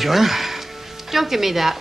Joanna. Don't give me that.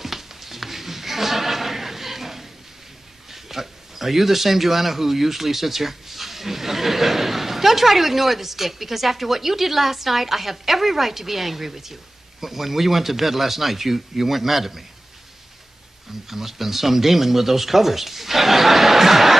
Are you the same Joanna who usually sits here? Don't try to ignore this, Dick, because after what you did last night, I have every right to be angry with you. When we went to bed last night, you, you weren't mad at me. I must have been some demon with those covers.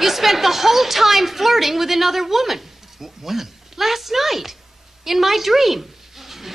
You spent the whole time flirting with another woman. When? Last night. In my dream.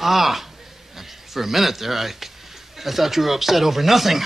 Ah. For a minute there, I, I thought you were upset over nothing.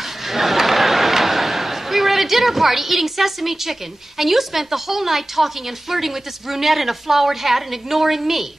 We were at a dinner party eating sesame chicken, and you spent the whole night talking and flirting with this brunette in a flowered hat and ignoring me.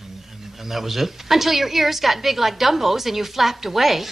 And, and, and that was it? Until your ears got big like Dumbo's and you flapped away.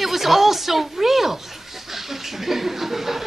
it was all so real.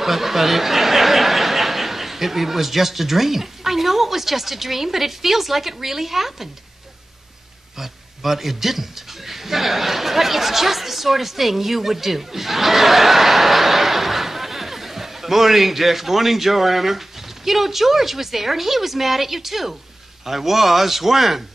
But, but it, it, it was just a dream. I know it was just a dream, but it feels like it really happened. But, but it didn't. But it's just the sort of thing you would do. Morning, Dick. Morning, Joanna. You know, George was there, and he was mad at you, too. I was. When?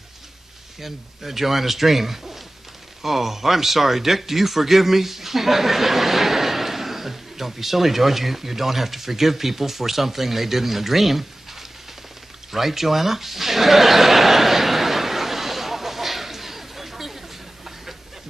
In uh, Joanna's dream. Oh, I'm sorry, Dick. Do you forgive me? Don't be silly, George. You, you don't have to forgive people for something they did in a dream. Right, Joanna?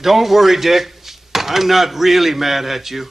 Don't worry, Dick. I'm not really mad at you.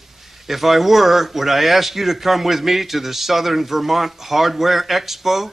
If I were, would I ask you to come with me to the Southern Vermont Hardware Expo?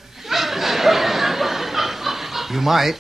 You might.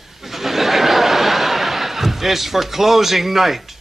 It's for closing night.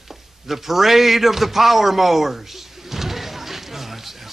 The parade of the power mowers.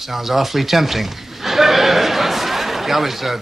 That sounds awfully tempting. Yeah, I was uh,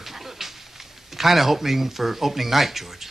kind of hoping for opening night, George.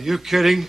Are you kidding?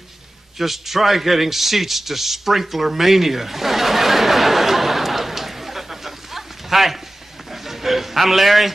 Just try getting seats to Sprinkler Mania. Hi. I'm Larry.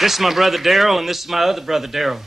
This is my brother Daryl, and this is my other brother Daryl.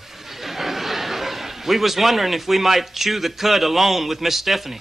We was wondering if we might chew the cud alone with Miss Stephanie.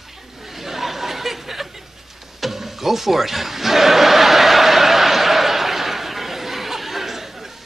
Go for it.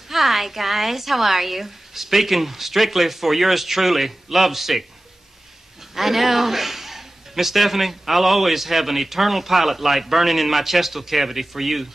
Hi, guys. How are you? Speaking strictly for yours truly, lovesick. I know. Miss Stephanie, I'll always have an eternal pilot light burning in my chestal cavity for you.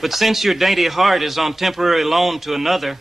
But since your dainty heart is on temporary loan to another,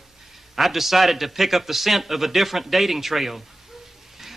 I've decided to pick up the scent of a different dating trail.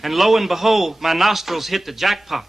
And lo and behold, my nostrils hit the jackpot.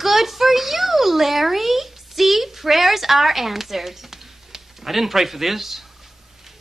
Good for you, Larry. See, prayers are answered. I didn't pray for this.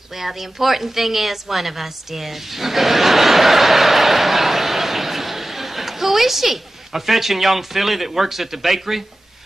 Well, the important thing is one of us did. Who is she? A fetching young filly that works at the bakery.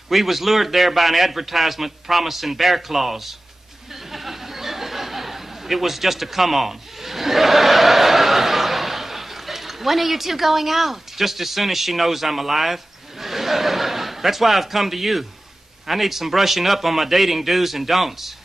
We was lured there by an advertisement promising bear claws. It was just a come on. When are you two going out? Just as soon as she knows I'm alive. That's why I've come to you. I need some brushing up on my dating do's and don'ts.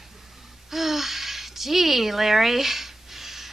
Ah, gee, Larry.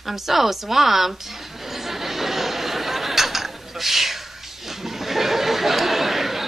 I'm so swamped.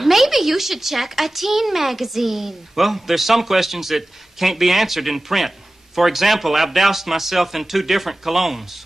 Maybe you should check a teen magazine. Well, there's some questions that can't be answered in print. For example, I've doused myself in two different colognes.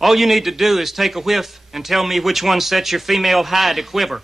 All you need to do is take a whiff and tell me which one sets your female hide to quiver.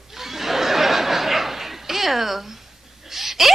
Ew. Ew.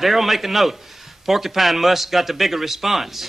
Daryl, make a note. Porcupine musk got the bigger response.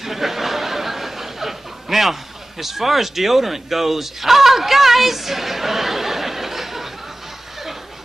Now, as far as deodorant goes, I- Oh, guys!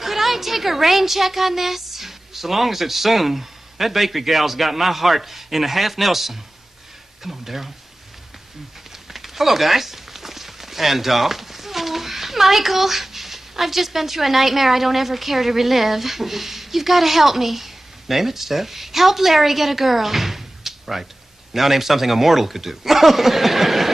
Could I take a rain check on this? so long as it's soon, that bakery gal's got my heart in a half Nelson. Come on, Daryl. Hello, guys. And Doll. Oh, Michael, I've just been through a nightmare I don't ever care to relive. You've got to help me. Name it, Steph. Help Larry get a girl. Right. Now name something a mortal could do.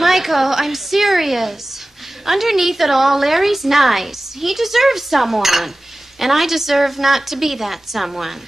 Michael, I'm serious. Underneath it all, Larry's nice. He deserves someone. And I deserve not to be that someone.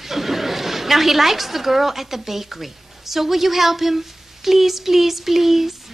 Now, he likes the girl at the bakery. So will you help him? Please, please, please.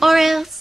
Or else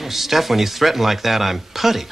well, Steph, when you threaten like that, I'm putty.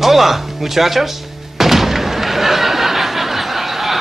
Hola, muchachos.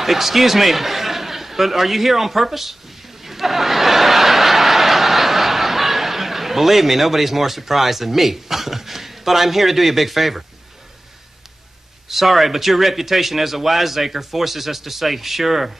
Excuse me, but are you here on purpose? Believe me, nobody's more surprised than me. but I'm here to do you a big favor. Sorry, but your reputation as a wiseacre forces us to say sure.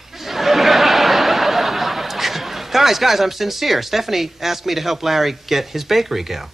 Guys, guys, I'm sincere. Stephanie asked me to help Larry get his bakery gal.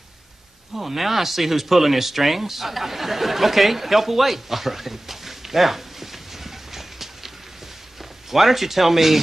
Oh, now I see who's pulling his strings. Okay, help away. All right. Now, why don't you tell me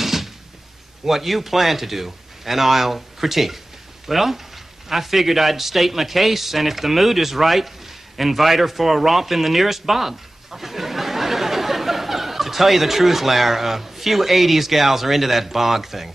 what you plan to do, and I'll critique. Well, I figured I'd state my case, and if the mood is right, invite her for a romp in the nearest bog. To tell you the truth, Lar, a few 80s gals are into that bog thing.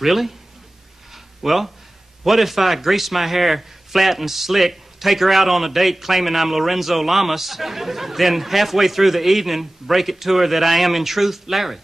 Really? Well, what if I grease my hair flat and slick, take her out on a date claiming I'm Lorenzo Lamas, then halfway through the evening break it to her that I am in truth Larry?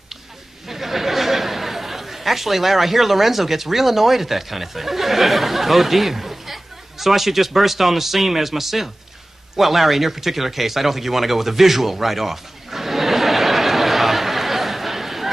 Actually, Larry, I hear Lorenzo gets real annoyed at that kind of thing. Oh, dear. So I should just burst on the scene as myself. Well, Larry, in your particular case, I don't think you want to go with a visual right off. Uh,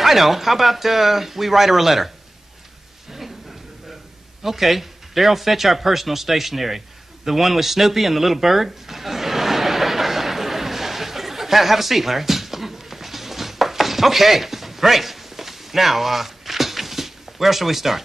I know. How about uh, we write her a letter? Okay. Daryl, fetch our personal stationery. The one with Snoopy and the little bird. Ha- have a seat, Larry. Okay, great. Now, uh, where shall we start?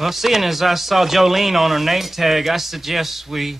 Well, seeing as I saw Jolene on her name tag, I suggest we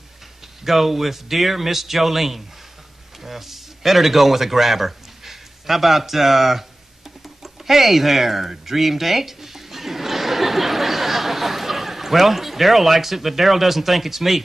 go with Dear Miss Jolene. Better to go with a grabber. How about, uh, hey there, dream date? Well, Daryl likes it, but Daryl doesn't think it's me.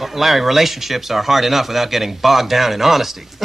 Well, Larry, relationships are hard enough without getting bogged down in honesty.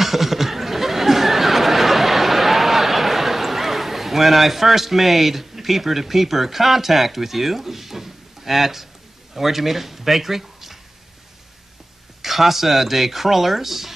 when I first made peeper to peeper contact with you at, where'd you meet her? The bakery? Casa de Crullers.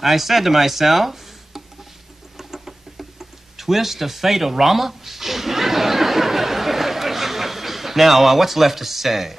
I said to myself, Twist of Fatal Rama? now, uh, what's left to say?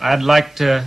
I'd like to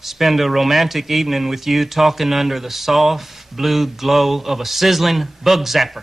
spend a romantic evening with you talking under the soft blue glow of a sizzling bug zapper.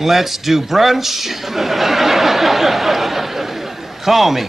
Let's do brunch. Call me.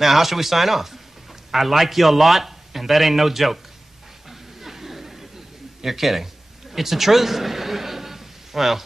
Now, how shall we sign off? I like you a lot, and that ain't no joke. You're kidding. It's the truth. Well,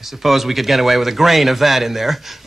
I suppose we could get away with a grain of that in there.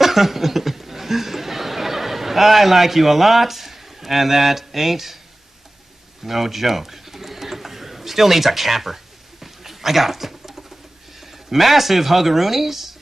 I like you a lot, and that ain't no joke. Still needs a capper. I got it. Massive huggeroonies.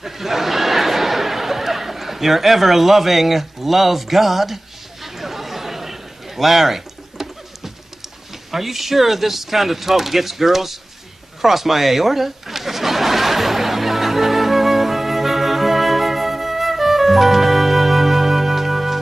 Your ever loving love God. Larry. Are you sure this kind of talk gets girls? Cross my aorta.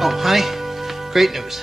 Oh, honey, great news.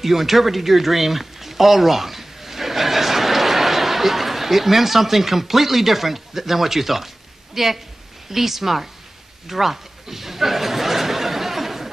You interpreted your dream all wrong. It, meant something completely different th- than what you thought. Dick, be smart. Drop it.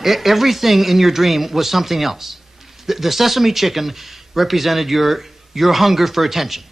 E- everything in your dream was something else. The, the sesame chicken represented your your hunger for attention,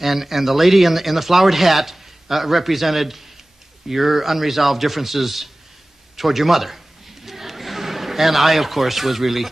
and and the lady in the in the flowered hat uh, represented your unresolved differences toward your mother. And I, of course, was really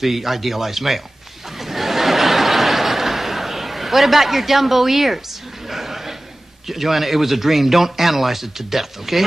the idealized male. What about your Dumbo ears? Jo- Joanna, it was a dream. Don't analyze it to death, okay?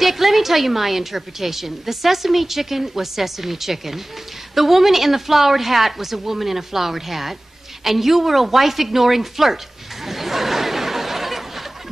Dick, let me tell you my interpretation. The sesame chicken was sesame chicken. The woman in the flowered hat was a woman in a flowered hat. And you were a wife ignoring flirt.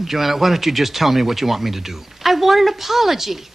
Joanna, why don't you just tell me what you want me to do? I want an apology.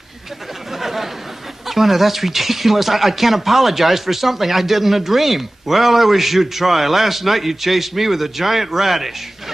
Joanna, that's ridiculous. I, I can't apologize for something I did in a dream. Well, I wish you'd try. Last night you chased me with a giant radish. Oh,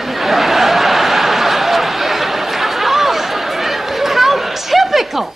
how typical.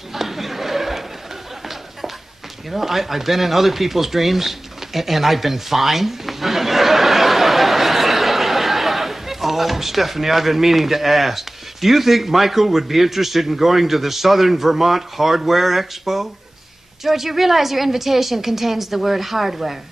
You know, I, I've been in other people's dreams, and, and I've been fine. Oh, Stephanie, I've been meaning to ask. Do you think Michael would be interested in going to the Southern Vermont Hardware Expo? George, you realize your invitation contains the word hardware.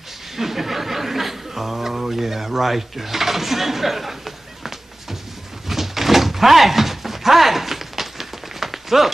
Oh, yeah, right. Uh. Hi! Hi! Look!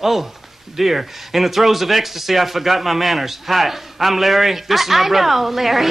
Oh, dear. In the throes of ecstasy, I forgot my manners. Hi, I'm Larry. This is my I, I brother. know, Larry.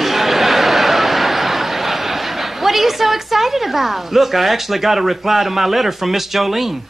what are you so excited about? Look, I actually got a reply to my letter from Miss Jolene.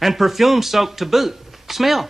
And perfume soaked to boot. Smell.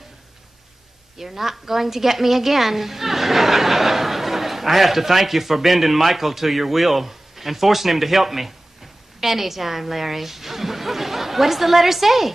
You're not going to get me again. I have to thank you for bending Michael to your will and forcing him to help me. Anytime, Larry. What does the letter say?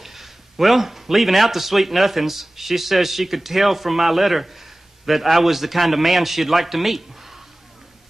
Well, leaving out the sweet nothings, she says she could tell from my letter that I was the kind of man she'd like to meet.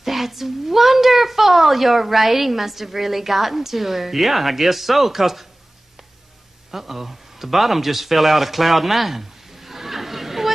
That's wonderful. Your writing must have really gotten to her. Yeah, I guess so, because. Uh oh. The bottom just fell out of cloud nine.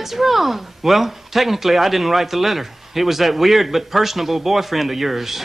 What's wrong? Well, technically, I didn't write the letter. It was that weird but personable boyfriend of yours.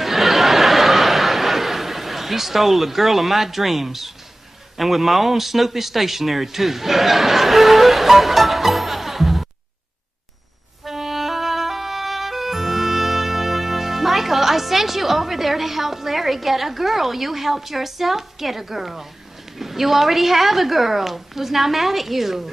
he stole the girl of my dreams. And with my own Snoopy stationery, too. Michael, I sent you over there to help Larry get a girl. You helped yourself get a girl. You already have a girl who's now mad at you.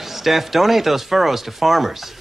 Steph, donate those furrows to farmers.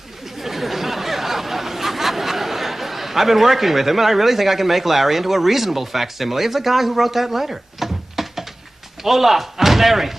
I've been working with him, and I really think I can make Larry into a reasonable facsimile of the guy who wrote that letter. Hola, I'm Larry.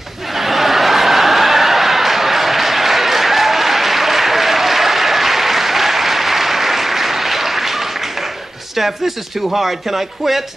Steph, this is too hard. Can I quit?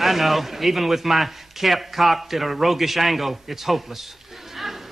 I know. Even with my cap cocked at a roguish angle, it's hopeless.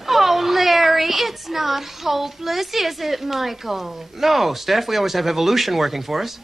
Oh, Larry, it's not hopeless, is it, Michael? No, Steph, we always have evolution working for us.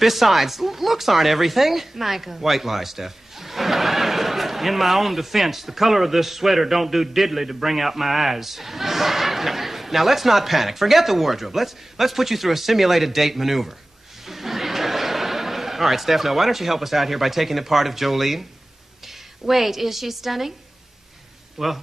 Besides, l- looks aren't everything. Michael. White lie, Steph. In my own defense, the color of this sweater don't do diddly to bring out my eyes. Now let's not panic. Forget the wardrobe. Let's let's put you through a simulated date maneuver. All right, Steph. Now why don't you help us out here by taking the part of Jolene? Wait, is she stunning? Well,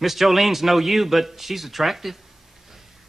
Miss Jolene's no you, but she's attractive.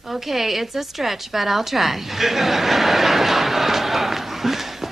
Okay, it's a stretch, but I'll try.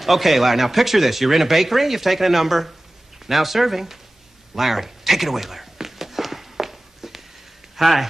Okay, Larry. Now picture this: you're in a bakery. You've taken a number. Now serving. Larry, take it away, Larry. Hi,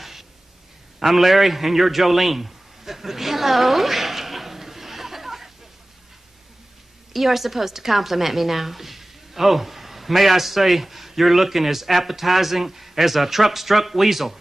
I'm Larry, and you're Jolene. Hello. You're supposed to compliment me now. Oh, may I say you're looking as appetizing as a truck struck weasel.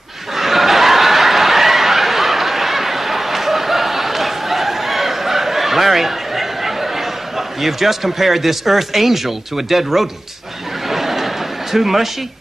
Larry, you've just compared this earth angel to a dead rodent. Too mushy?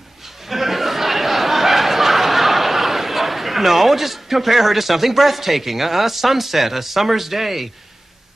No, just compare her to something breathtaking a, a sunset, a summer's day,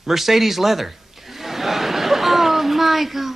Mercedes leather. Michael.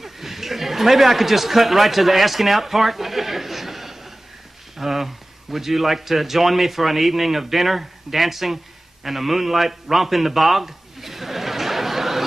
Maybe I could just cut right to the asking out part. Uh, would you like to join me for an evening of dinner, dancing, and a moonlight romp in the bog?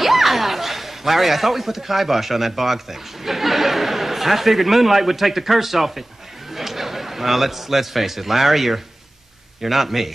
Yeah. Larry, I thought we put the kibosh on that bog thing. I figured moonlight would take the curse off it. Well, let's let's face it, Larry, you're you're not me.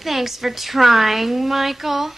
Thanks for trying, Michael.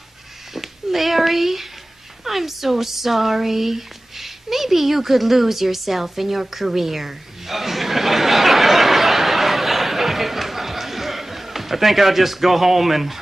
Larry, I'm so sorry. Maybe you could lose yourself in your career. I think I'll just go home and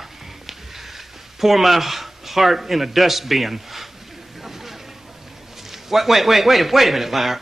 pour my heart in a dustbin. Wait, wait, wait, wait, wait a minute, Larry.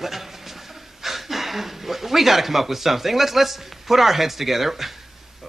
We got to come up with something. Let's let's put our heads together,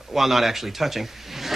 while not actually touching, and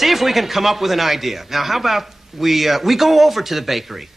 see if we can come up with an idea. Now, how about we uh, we go over to the bakery?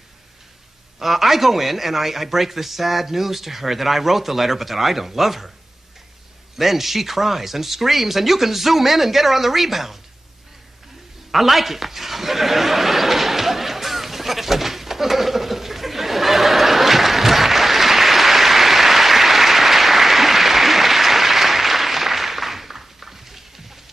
Uh, I go in and I, I break the sad news to her that I wrote the letter, but that I don't love her. Then she cries and screams, and you can zoom in and get her on the rebound. I like it.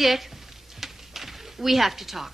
Dick, we have to talk.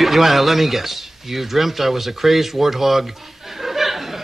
Jo- Joanna, let me guess. You dreamt I was a crazed warthog,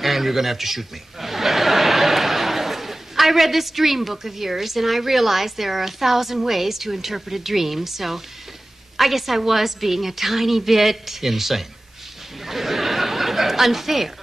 and you're going to have to shoot me. I read this dream book of yours, and I realized there are a thousand ways to interpret a dream, so I guess I was being a tiny bit Insane. unfair.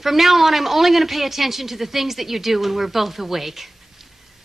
From now on, I'm only going to pay attention to the things that you do when we're both awake.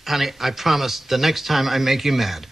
Honey, I promise the next time I make you mad,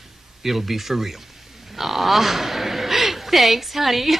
it'll be for real. Aw, thanks, honey.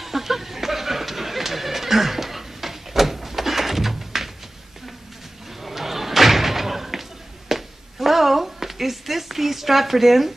Hello, is this the Stratford Inn?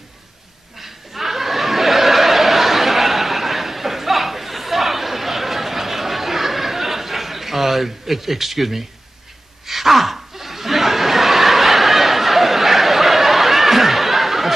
Uh, e- excuse me. Ah,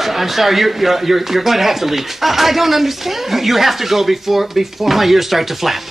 so- I'm sorry. You're, you're, you're, you're going to have to leave. I, I don't understand. You have to go before before my ears start to flap.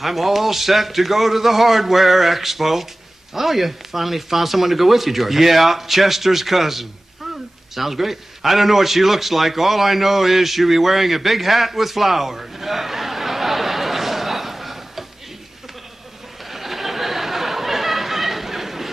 I'm all set to go to the hardware expo. Oh, you finally found someone to go with you, George. Yeah, Chester's cousin. Hmm. Sounds great. I don't know what she looks like. All I know is she'll be wearing a big hat with flowers.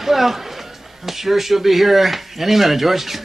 Well, I'm sure she'll be here any minute, George.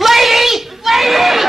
Lady! Lady!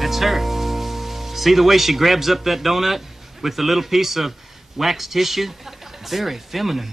That's her. See the way she grabs up that donut with the little piece of wax tissue? Very feminine.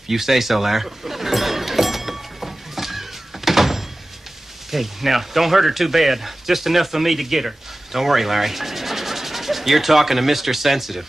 If you say so, Larry. Okay, now, don't hurt her too bad. Just enough for me to get her. Don't worry, Larry. You're talking to Mr. Sensitive.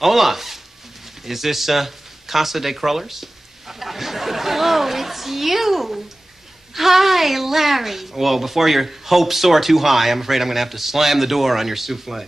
Hola. Is this uh, Casa de Crullers? Oh, it's you. Hi, Larry. Well, before your hopes soar too high, I'm afraid I'm going to have to slam the door on your souffle.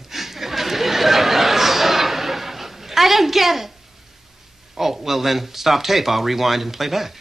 I don't get it. Oh, well, then stop tape. I'll rewind and play back.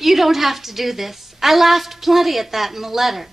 You don't have to do this. I laughed plenty at that in the letter.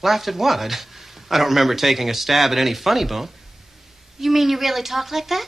Laughed at what? I, I don't remember taking a stab at any funny bone. You mean you really talk like that?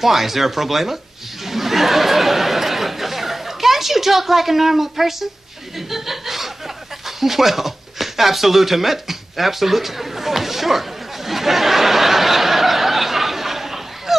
Why? Is there a problema? Can't you talk like a normal person? Well, absolutament. Absolute. Sure.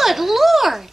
Good Lord.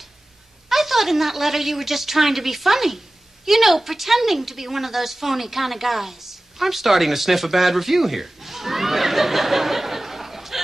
I thought in that letter you were just trying to be funny. You know, pretending to be one of those phony kind of guys. I'm starting to sniff a bad review here. I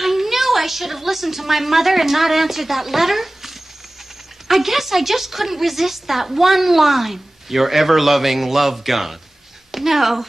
knew I should have listened to my mother and not answered that letter. I guess I just couldn't resist that one line. Your ever loving love God. No.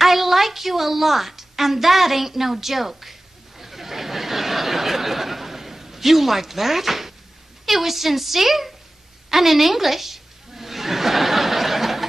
I like you a lot, and that ain't no joke. You like that? It was sincere, and in English.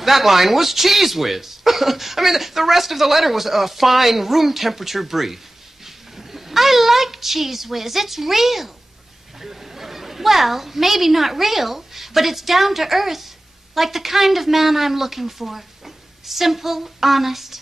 That line was cheese whiz. I mean, the rest of the letter was a fine room temperature brief. I like Cheez Whiz. It's real. Well, maybe not real, but it's down to earth, like the kind of man I'm looking for. Simple, honest.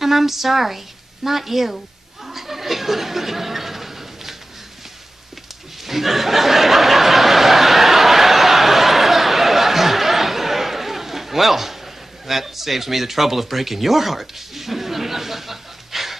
And I'm sorry, not you. Well, that saves me the trouble of breaking your heart.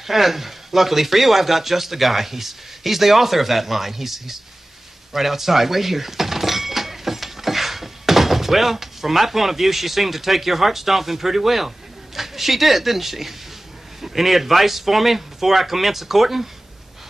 and luckily for you, I've got just the guy. He's he's the author of that line. He's he's right outside. Wait here. Well, from my point of view, she seemed to take your heart stomping pretty well. She did, didn't she? Any advice for me before I commence a courting?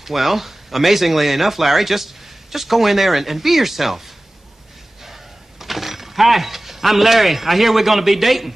Well, amazingly enough, Larry, just just go in there and, and be yourself. Hi, I'm Larry. I hear we're going to be dating.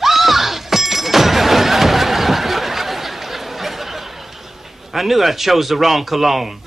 I knew I chose the wrong cologne.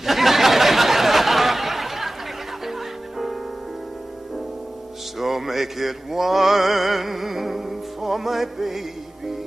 So make it one for my baby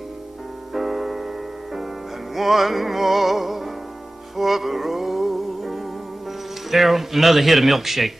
and one more for the road. Daryl, another hit of milkshake.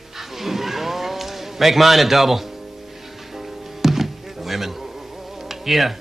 Make mine a double. Women. Yeah.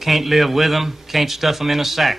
Can't live with them, can't stuff them in a sack.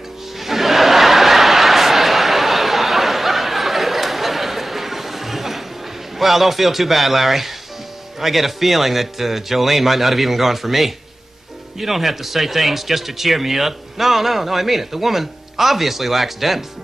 Well, don't feel too bad, Larry. I get a feeling that uh, Jolene might not have even gone for me. You don't have to say things just to cheer me up. No, no, no, I mean it. The woman obviously lacks depth.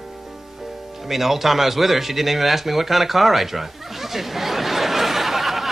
I mean, the whole time I was with her, she didn't even ask me what kind of car I drive.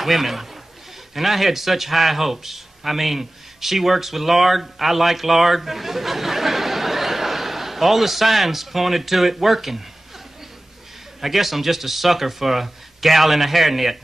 Women. And I had such high hopes. I mean, she works with lard, I like lard. All the signs pointed to it working. I guess I'm just a sucker for a gal in a hairnet.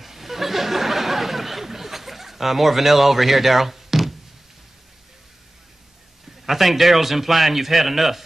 Uh, more vanilla over here, Daryl. I think Daryl's implying you've had enough.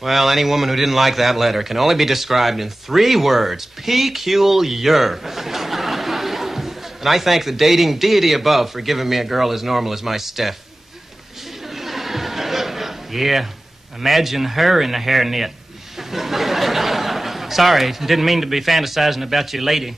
Well, any woman who didn't like that letter can only be described in three words peculiar. And I thank the dating deity above for giving me a girl as normal as my Steph. Yeah, imagine her in a hairnet. Sorry, didn't mean to be fantasizing about your lady.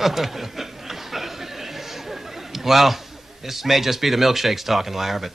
Well, this may just be the milkshakes talking, Larry, but.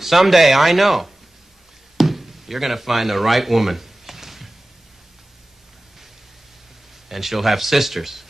Someday, I know, you're going to find the right woman. And she'll have sisters.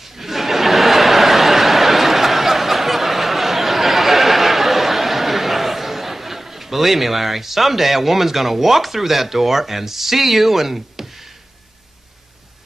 Believe me, Larry, someday a woman's going to walk through that door and see you and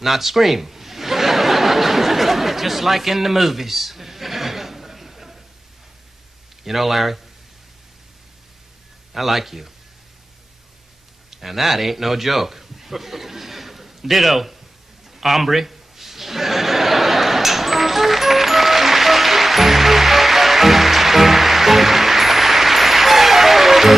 not scream. Just like in the movies. You know, Larry, I like you. And that ain't no joke. Ditto, hombre.